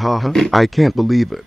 Haha, I can't believe it.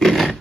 Yeah.